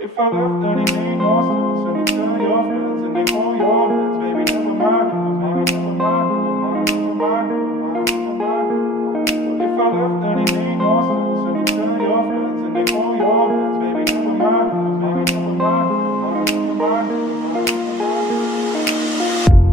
If I left, then it made no. And you tell your friends and they hold your friends baby. Never mind.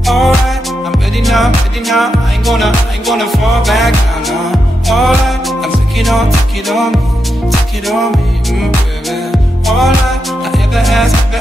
Alright, I'm ready now, ready now. I ain't gonna, I ain't gonna fall back now, no. Alright, I'm taking on, take it on me, take it on me, mm, baby.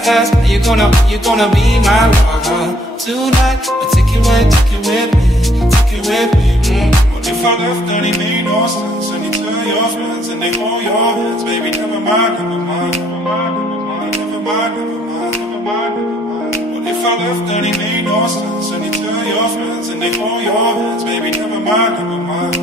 Ask, are you gonna, you gonna be my lover tonight? But take it with, take it with me, take it with me, mm. But if I left, then it made no sense. And you tell your friends and they hold your hands, baby. Never mind, never mind, never mind, never mind, never mind, never mind, never mind, never mind. But if I left, then it made no sense. And you tell your friends and they hold your hands, baby. Never mind, never mind,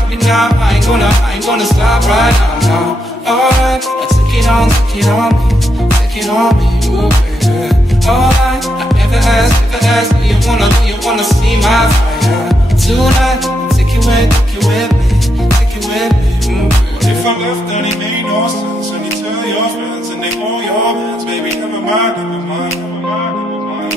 ready now, now. I ain't gonna, I ain't gonna stop right now, no. Alright, I take it on, take it on me, take it on me, ooh baby. Alright, I ever ask, ever ask, do you wanna, do you wanna see my fire tonight? Take it with, take it with me, take it with me, ooh baby. if I left, then it made no sense. And you tell your friends and they hold your hands, baby. Never mind, never mind, never mind, never mind,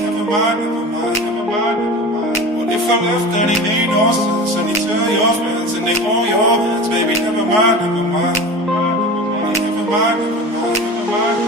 never mind, never mind, never mind, never if I left, then it made no sense. And you tell they hold your hands, baby. Never mind, never mind, never mind, never mind, never mind, never mind,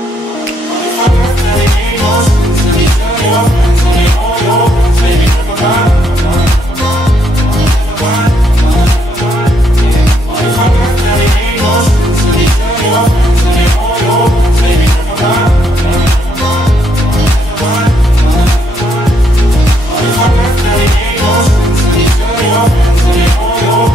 never mind.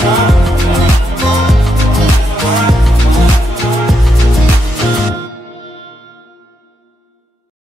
time.